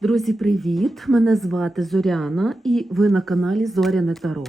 Друзі, привіт! Мене звати Зоряна і ви на каналі Зоряне Таро.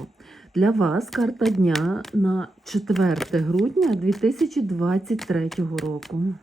Для вас карта дня на 4 грудня 2023 року.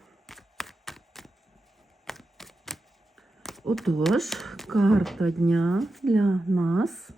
Отож, карта дня для нас.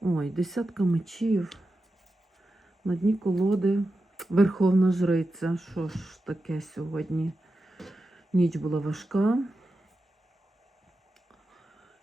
Ой, десятка мечів. На дні колоди Верховна Жриця. Що ж таке сьогодні? Ніч була важка.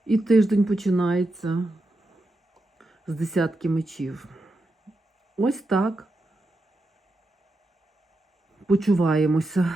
І тиждень починається з десятки мечів. Ось так почуваємося.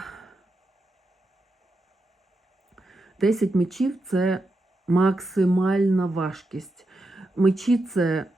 Десять мечів це максимальна важкість. Мечі це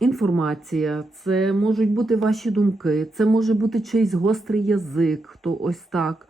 інформація, це можуть бути ваші думки, це може бути чийсь гострий язик, хто ось так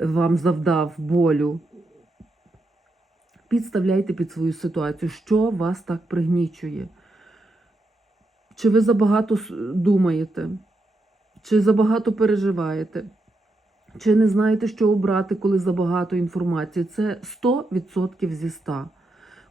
вам завдав болю. Підставляйте під свою ситуацію, що вас так пригнічує. Чи ви забагато думаєте, чи забагато переживаєте, чи не знаєте, що обрати, коли забагато інформації. Це 100% зі 100,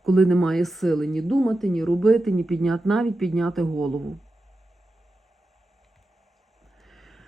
коли немає сили ні думати, ні робити, ні підняти, навіть підняти голову.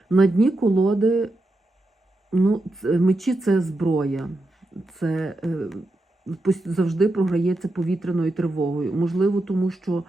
На дні колоди Ну, мечі це зброя. Це е, завжди програється повітряною тривогою. Можливо, тому що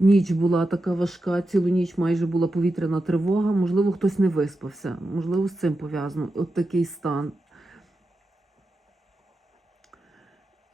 ніч була така важка, цілу ніч майже була повітряна тривога. Можливо, хтось не виспався. Можливо, з цим пов'язано. От такий стан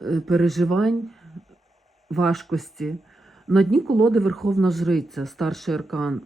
е, переживань, важкості. На дні колоди Верховна Жриця, старший аркан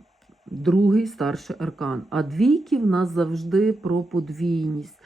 другий старший аркан. А двійки в нас завжди про подвійність.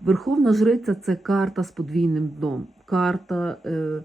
Верховна жриця це карта з подвійним дном, карта е,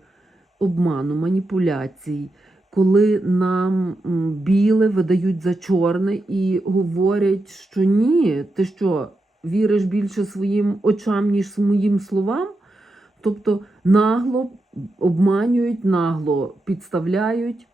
обману, маніпуляцій, коли нам біле видають за чорне і говорять, що ні, ти що, віриш більше своїм очам, ніж моїм словам? Тобто нагло обманюють, нагло підставляють.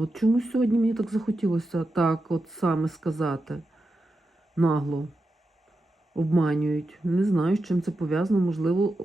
От чому сьогодні мені так захотілося так от саме сказати нагло обманюють. Не знаю, з чим це пов'язано. Можливо,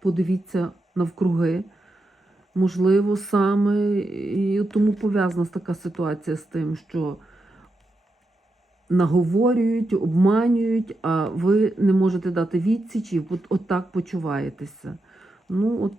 подивіться навкруги. Можливо, саме і тому пов'язана така ситуація з тим, що наговорюють, обманюють, а ви не можете дати відсіч і от, от так почуваєтеся. Ну, от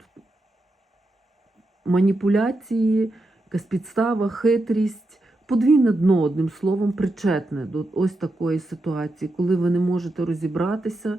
маніпуляції якась підстава, хитрість, подвійне дно, одним словом, причетне до ось такої ситуації, коли ви не можете розібратися,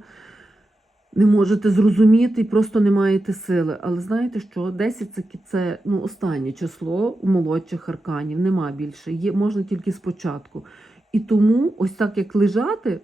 не можете зрозуміти і просто не маєте сили. Але знаєте що? 10 це, це ну, останнє число у молодших арканів, нема більше, є, можна тільки спочатку. І тому, ось так як лежати,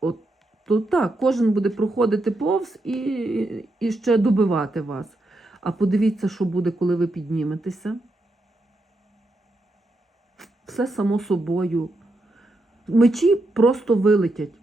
от, то так, кожен буде проходити повз і, і ще добивати вас. А подивіться, що буде, коли ви підніметеся все само собою. Мечі просто вилетять.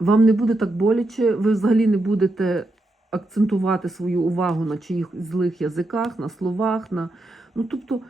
Вам не буде так боляче, ви взагалі не будете акцентувати свою увагу на чиїх злих язиках, на словах. На... Ну, тобто,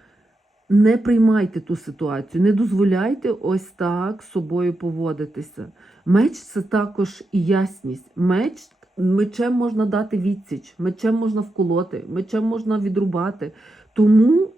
не приймайте ту ситуацію, не дозволяйте ось так з собою поводитися. Меч це також і ясність. Меч, мечем можна дати відсіч, мечем можна вколоти, мечем можна відрубати. Тому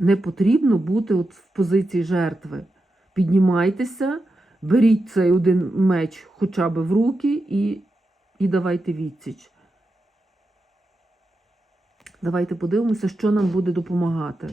не потрібно бути от в позиції жертви. Піднімайтеся, беріть цей один меч хоча б в руки і, і давайте відсіч. Давайте подивимося, що нам буде допомагати.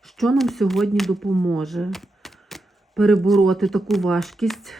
Що нам сьогодні допоможе перебороти таку важкість?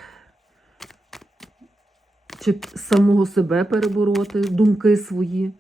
Чи самого себе перебороти, думки свої?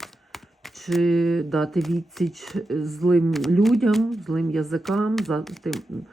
Чи дати відсіч злим людям, злим язикам, за тим.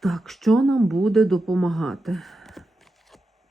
Так, що нам буде допомагати?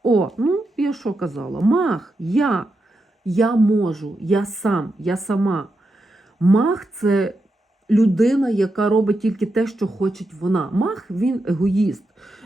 О, ну, я що казала? Мах, я, я можу, я сам, я сама. Мах це людина, яка робить тільки те, що хоче вона. Мах він егоїст,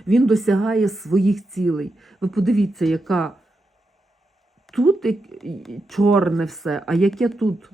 він досягає своїх цілей. Ви подивіться, яка тут чорне все, а яке тут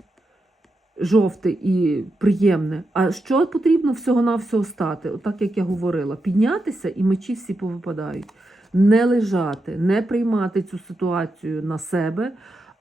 жовте і приємне. А що потрібно всього-навсього стати? Отак, як я говорила, піднятися і мечі всі повипадають. Не лежати, не приймати цю ситуацію на себе,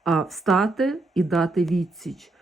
а встати і дати відсіч.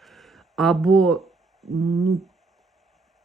Або ну,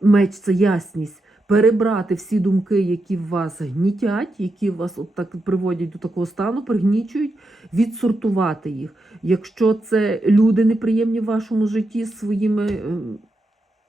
меч це ясність. Перебрати всі думки, які вас гнітять, які вас от так приводять до такого стану, пригнічують, відсортувати їх. Якщо це люди неприємні в вашому житті своїми е,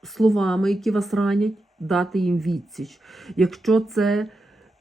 словами, які вас ранять, дати їм відсіч. Якщо це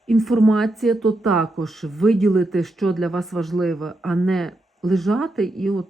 інформація, то також виділити, що для вас важливе, а не лежати і от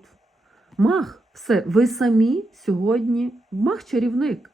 мах, все, ви самі сьогодні, мах чарівник.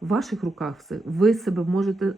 В ваших руках все. Ви себе можете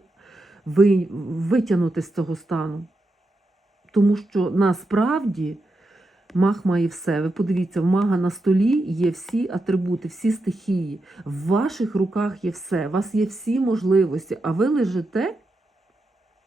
ви, витягнути з цього стану. Тому що насправді маг має все. Ви подивіться, в мага на столі є всі атрибути, всі стихії. В ваших руках є все, у вас є всі можливості, а ви лежите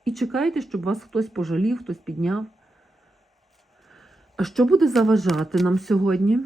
і чекаєте, щоб вас хтось пожалів, хтось підняв. А що буде заважати нам сьогодні?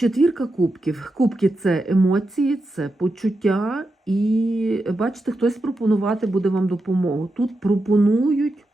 Четвірка кубків. Кубки це емоції, це почуття, і бачите, хтось пропонувати буде вам допомогу. Тут пропонують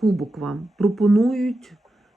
кубок вам, пропонують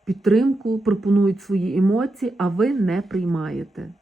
підтримку, пропонують свої емоції, а ви не приймаєте.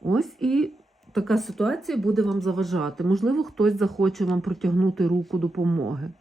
Ось і така ситуація буде вам заважати. Можливо, хтось захоче вам протягнути руку допомоги.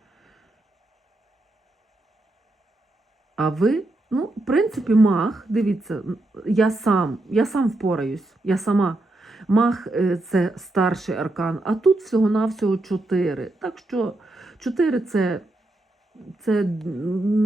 А ви, ну, в принципі, мах, дивіться, я сам, я сам впораюсь, я сама. Мах е, це старший аркан, а тут всього-навсього 4. Так що 4 це, це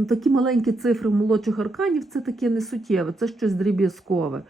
такі маленькі цифри молодших арканів, це таке несуттєве, це щось дріб'язкове.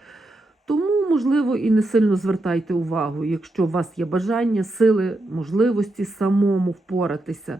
Тому, можливо, і не сильно звертайте увагу, якщо у вас є бажання, сили, можливості самому впоратися.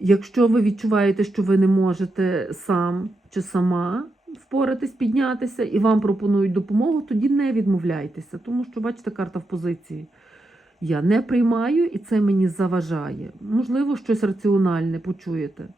Якщо ви відчуваєте, що ви не можете сам чи сама впоратись, піднятися, і вам пропонують допомогу, тоді не відмовляйтеся, тому що, бачите, карта в позиції. Я не приймаю, і це мені заважає. Можливо, щось раціональне почуєте.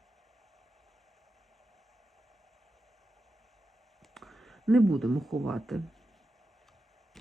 Не будемо ховати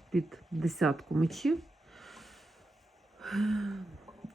під десятку мечів.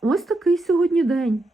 Ось такий сьогодні день.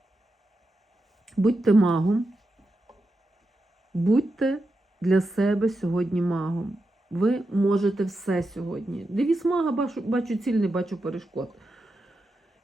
Будьте магом. Будьте для себе сьогодні магом. Ви можете все сьогодні. Девіз мага бачу, бачу ціль, не бачу перешкод.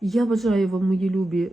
Я бажаю вам, мої любі,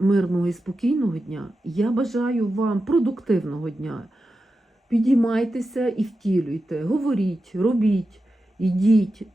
мирного і спокійного дня. Я бажаю вам продуктивного дня. Підіймайтеся і втілюйте, говоріть, робіть, йдіть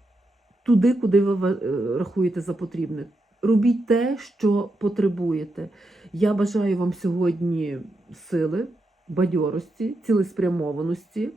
туди, куди ви е, рахуєте за потрібне. Робіть те, що потребуєте. Я бажаю вам сьогодні сили, бадьорості, цілеспрямованості.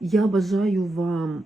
Я бажаю вам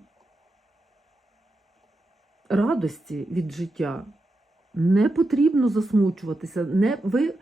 радості від життя. Не потрібно засмучуватися. Не, ви,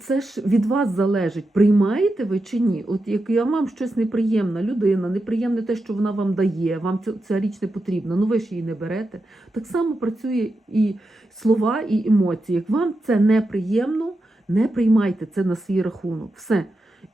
це ж від вас залежить, приймаєте ви чи ні. От як я вам щось неприємна людина, неприємне те, що вона вам дає, вам ця, річ не потрібна, ну ви ж її не берете. Так само працює і слова, і емоції. Як вам це неприємно, не приймайте це на свій рахунок. Все.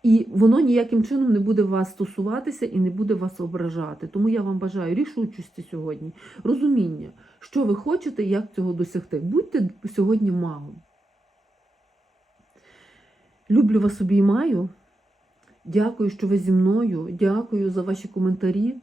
І воно ніяким чином не буде вас стосуватися і не буде вас ображати. Тому я вам бажаю рішучості сьогодні, розуміння, що ви хочете, як цього досягти. Будьте сьогодні магом. Люблю вас обіймаю. Дякую, що ви зі мною. Дякую за ваші коментарі.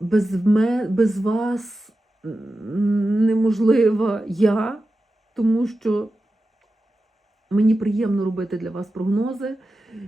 Без, ме, без вас неможлива я, тому що мені приємно робити для вас прогнози.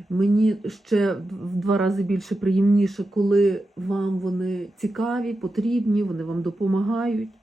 Мені ще в два рази більше приємніше, коли вам вони цікаві, потрібні, вони вам допомагають.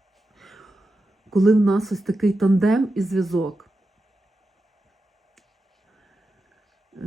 Коли в нас ось такий тандем і зв'язок.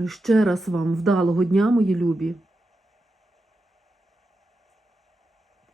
Ще раз вам вдалого дня, мої любі.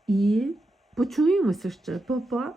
І почуємося ще. Па-па!